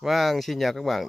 Vâng, xin chào các bạn.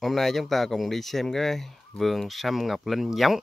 Hôm nay chúng ta cùng đi xem cái vườn sâm ngọc linh giống.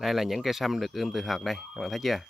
Đây là những cây sâm được ươm từ hạt đây, các bạn thấy chưa?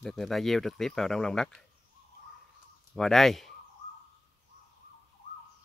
Được người ta gieo trực tiếp vào trong lòng đất. Và đây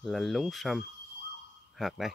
là lúng sâm hạt đây.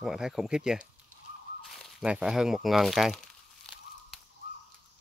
Các bạn thấy khủng khiếp chưa? Này phải hơn một ngàn cây.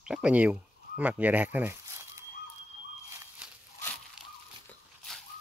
Rất là nhiều, mặt giờ đạt thế này.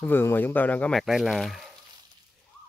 Cái vườn mà chúng tôi đang có mặt đây là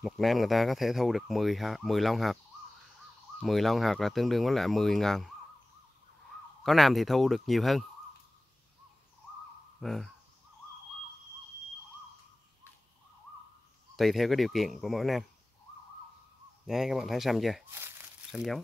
một năm người ta có thể thu được 10 10 lon hạt. 10 lon hạt là tương đương với lại 10 ngàn. Có nam thì thu được nhiều hơn. À. tùy theo cái điều kiện của mỗi nam. Đấy, các bạn thấy xăm chưa? Xăm giống.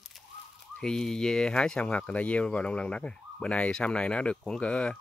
Khi hái xong hạt, người ta gieo vào trong lần đất này. bữa này xăm này nó được khoảng cỡ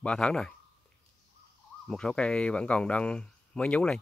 3 tháng rồi một số cây vẫn còn đang mới nhú lên.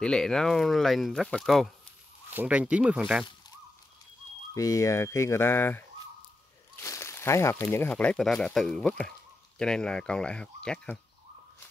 Tỷ lệ nó lên rất là cao, khoảng trên 90 phần trăm. Vì à, khi người ta hái hạt thì những hạt lép người ta đã tự vứt rồi, cho nên là còn lại hạt chắc không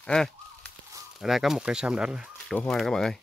à ở đây có một cây sâm đã trổ hoa rồi các bạn ơi.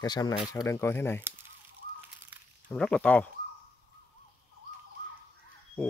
Cây sâm này sao đơn coi thế này? Sâm rất là to. Ồ.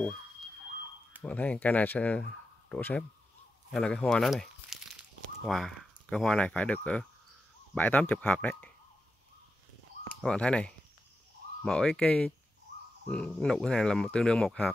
các bạn thấy cây này sẽ trổ sớm đây là cái hoa nó này. Wow cái hoa này phải được ở bảy, tám chục hạt đấy. Các bạn thấy này, mỗi cái nụ này là tương đương một hạt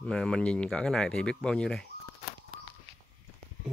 mà mình nhìn cả cái này thì biết bao nhiêu đây? Ừ.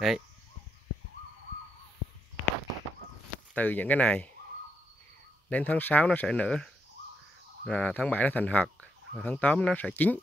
Đấy. Từ những cái này đến tháng 6 nó sẽ nở là tháng 7 nó thành hạt tháng 8 nó sẽ chín.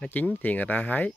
Nó chín thì người ta hái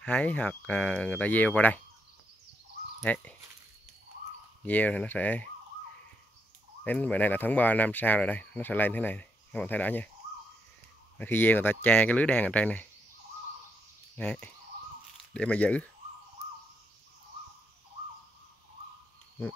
hái hoặc à, người ta gieo vào đây. Đấy. Gieo thì nó sẽ đến bữa nay là tháng 3 năm sau rồi đây nó sẽ lên thế này các bạn thấy đã nha. Khi gieo người ta che cái lưới đen ở trên này. Đấy. để mà giữ. Ừ.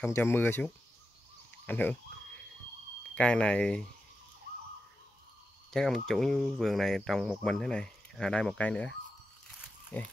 Không cho mưa xuống. Ảnh hưởng. Cây này chắc ông chủ vườn này trồng một mình thế này. À đây một cây nữa.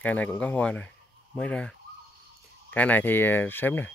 Cây này cũng có hoa rồi, mới ra. Cây này thì à, sớm rồi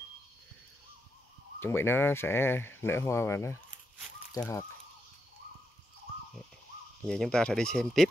chuẩn bị nó sẽ nở hoa và nó cho hạt giờ chúng ta sẽ đi xem tiếp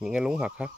những cái luống hạt khác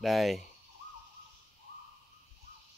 đây.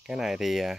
Cái này thì à,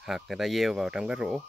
hạt người ta gieo vào trong cái rổ.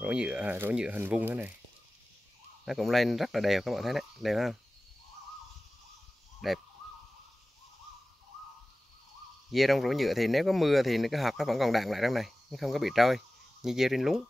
Rổ nhựa à, rổ nhựa hình vuông thế này nó cũng lên rất là đều, các bạn thấy đấy. Đều không? Đẹp. Dê trong rổ nhựa thì nếu có mưa thì cái hạt nó vẫn còn đạn lại trong này, nó không có bị trôi. Như dê trên lúng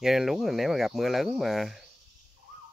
dê rin lúng là nếu mà gặp mưa lớn mà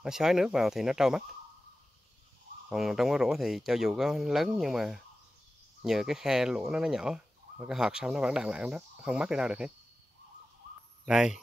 nó xói nước vào thì nó trôi mất. Còn trong cái rổ thì cho dù có lớn nhưng mà nhờ cái khe lỗ nó nó nhỏ và cái hạt xong nó vẫn đạn lại trong đó, không mất đi đâu được hết. Đây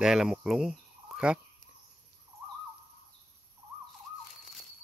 đây là một lúng khác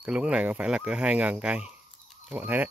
cái lúng này phải là cỡ hai ngàn cây. Các bạn thấy đấy.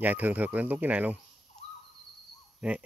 Dài thường thực đến tút cái này luôn. Đấy.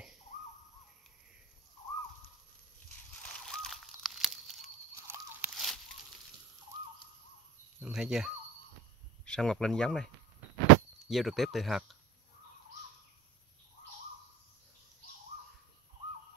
Thấy chưa? Sao ngọc linh giống này gieo trực tiếp từ hạt.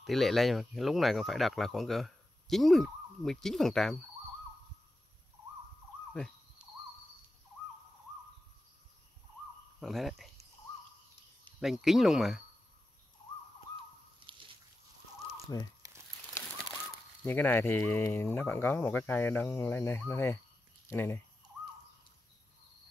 Tỷ lệ lên cái lúng này còn phải đặt là khoảng cỡ 90 19 phần trăm. Vâng, bạn thấy đấy. Lên kính luôn mà. Này. như cái này thì nó vẫn có một cái cây đang lên đây, nó đây cái này này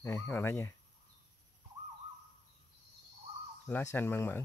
này các bạn thấy chưa? Lá xanh mơn mởn.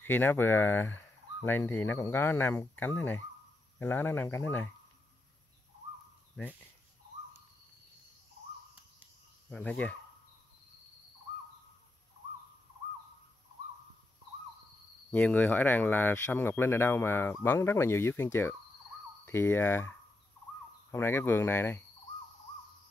Khi nó vừa lên thì nó cũng có năm cánh thế này. Cái lá nó năm cánh thế này. Đấy. Bạn thấy chưa? Nhiều người hỏi rằng là sâm ngọc linh ở đâu mà bón rất là nhiều dưới phiên chợ. Thì à, hôm nay cái vườn này đây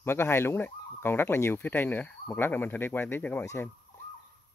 mới có hai lúng đấy còn rất là nhiều phía trên nữa. Một lát nữa mình sẽ đi quay tiếp cho các bạn xem.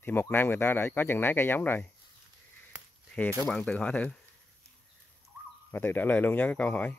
Thì một năm người ta đã có chừng nái cây giống rồi. Thì các bạn tự hỏi thử. Và tự trả lời luôn nhớ cái câu hỏi.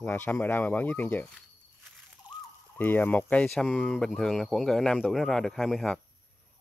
Là sâm ở đâu mà bán dưới phiên chợ? Thì à, một cây sâm bình thường khoảng cỡ 5 tuổi nó ra được 20 hạt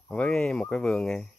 với một cái vườn này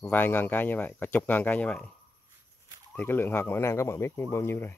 vài ngàn cây như vậy cả chục ngàn cây như vậy thì cái lượng hạt mỗi năm các bạn biết bao nhiêu rồi?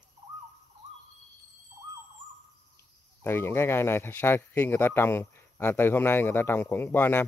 Từ những cái cây này sau khi người ta trồng à, từ hôm nay người ta trồng khoảng 3 năm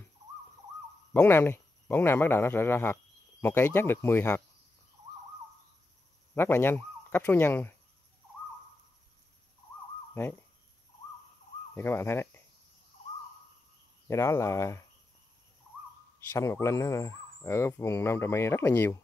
4 năm đi 4 năm bắt đầu nó sẽ ra hạt. Một cây chắc được 10 hạt. Rất là nhanh cấp số nhân. Đấy. Thì các bạn thấy đấy. Do đó là sâm ngọc linh đó, ở vùng Nam Trà My rất là nhiều.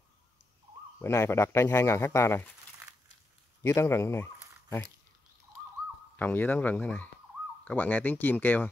Bữa nay phải đặt trên 2.000 hecta rồi. Dưới tán rừng thế này. Đây. Trồng dưới tán rừng thế này. Các bạn nghe tiếng chim kêu không?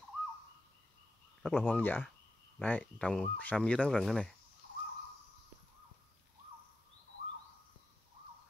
Rất là hoang dã. Đây trồng sâm dưới tán rừng thế này.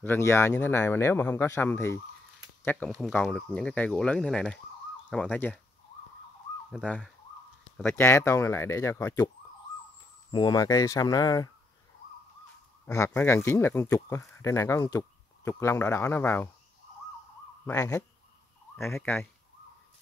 Rừng già như thế này mà nếu mà không có sâm thì chắc cũng không còn được những cái cây gỗ lớn như thế này này các bạn thấy chưa? Người ta người ta che tôn này lại để cho khỏi chục mùa mà cây sâm nó hạt nó gần chín là con chuột á. Trên này có con chuột chuột lông đỏ đỏ nó vào. Nó ăn hết ăn hết cây.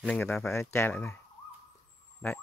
Nên người ta phải che lại này. Đấy.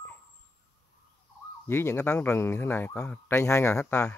Dưới những cái tán rừng như thế này có trên 2.000 hecta.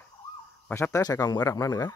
Và sắp tới sẽ còn mở rộng nó nữa.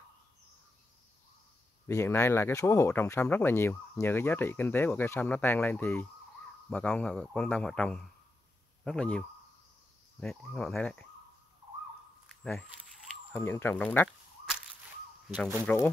Vì hiện nay là cái số hộ trồng sâm rất là nhiều. Nhờ cái giá trị kinh tế của cây sâm nó tăng lên thì bà con họ quan tâm họ trồng rất là nhiều. Đấy, các bạn thấy đấy đây không những trồng trong đất trồng trong rổ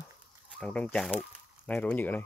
trồng trong chậu đây rổ nhựa này.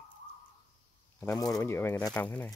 Người ta mua rổ nhựa về người ta trồng thế này.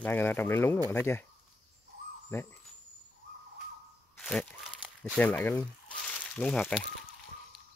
Đây người ta trồng lên lúng các bạn thấy chưa? Đấy. Đấy để xem lại cái lúng hạt đây.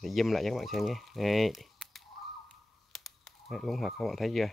Để zoom lại cho các bạn xem nhé. Đây đấy, lúng hạt các bạn thấy chưa?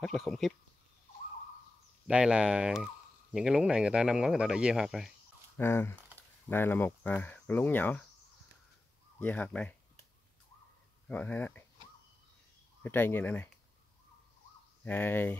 Rất là khủng khiếp. Đây là những cái lúng này người ta năm ngón người ta đã gieo hạt rồi. À, đây là một à, cái lúng nhỏ. Gieo hạt đây. Các bạn thấy đấy. Cái cây như này này. Đây.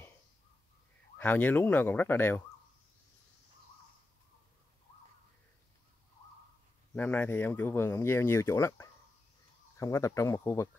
Hầu như lúng nào còn rất là đều. Năm nay thì ông chủ vườn ông gieo nhiều chỗ lắm. Không có tập trung một khu vực.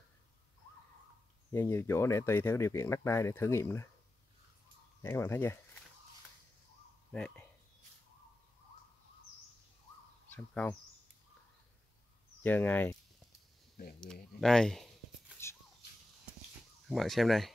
Gieo nhiều chỗ để tùy theo điều kiện đất đai để thử nghiệm nữa. Các bạn thấy chưa? Đây sắm công chờ ngày. Đây. Các bạn xem này.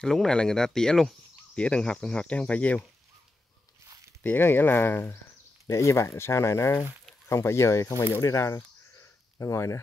Cái lúng này là người ta tỉa luôn. Tỉa từng hạt từng hạt chứ không phải gieo. Tỉa có nghĩa là để như vậy sau này nó không phải dời không phải nhổ đi ra ra ngoài nữa.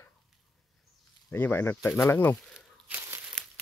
Để như vậy là tự nó lớn luôn.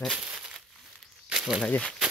Đấy. Các bạn thấy chưa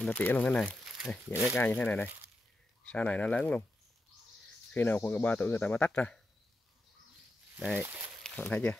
nó tỉa luôn thế này. Đây, những cái cây như thế này này, sau này nó lớn luôn. Khi nào khoảng 3 tuổi người ta mới tách ra. Đây bạn thấy chưa?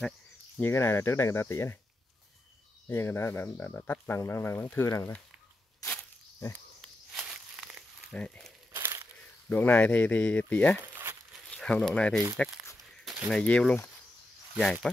Đấy. như cái này là trước đây người ta tỉa này. Bây giờ người ta đã, đã, đã tách lần lần lần thưa lần ra. Đây. Đây. đoạn này thì thì tỉa. Còn đoạn này thì chắc này gieo luôn. Dài quá.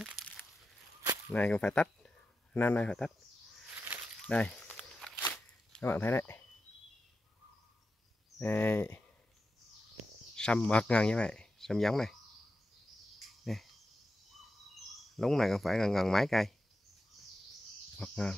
Này còn phải tách. Năm nay phải tách đây. Các bạn thấy đấy. Đây. Sâm mật ngần như vậy sâm giống này. Đây. lúng này còn phải gần gần mấy cây. Mật ngần.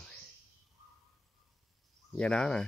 Do đó là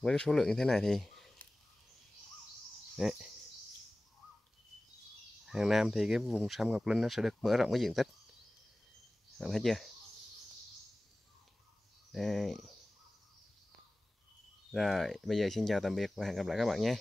với cái số lượng như thế này thì đấy. hàng năm thì cái vùng sâm ngọc linh nó sẽ được mở rộng cái diện tích. Bạn thấy chưa? Đây. Rồi, bây giờ xin chào tạm biệt và hẹn gặp lại các bạn nhé.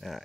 Rồi.